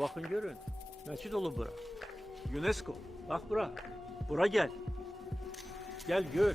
bakın görün. Mescid olur bura. UNESCO. Bak bura. Bura gel. Gel gör.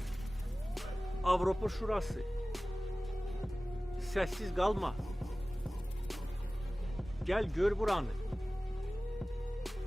Avrupa şurası. Sessiz kalma. Gel gör buranı.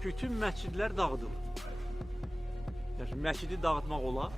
Bütün məscidlər dağıdılır. Yəni məscidi dağıtmaq olar.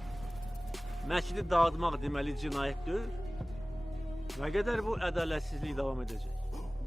Məscidi dağıtmaq deməli cinayət deyil. Nə qədər bu ədalətsizlik davam edəcək?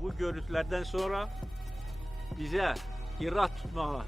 Bu görüntülərdən sonra bizə irad tutmağa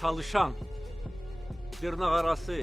çalışan dırnaq arası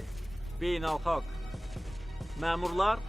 beynəlxalq məmurlar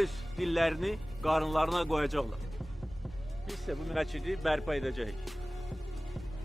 öz dillərini qarınlarına qoyacaqlar. Biz isə bu məscidi bərpa edəcəyik.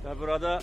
Və burada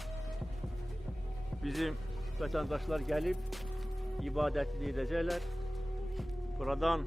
bizim vətəndaşlar gəlib ibadətini edəcəklər. Buradan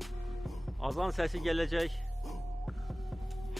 azan səsi gələcək.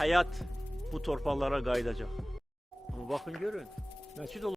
Həyat bu torpaqlara qayıdacaq. Amma baxın görün. Məscid olur.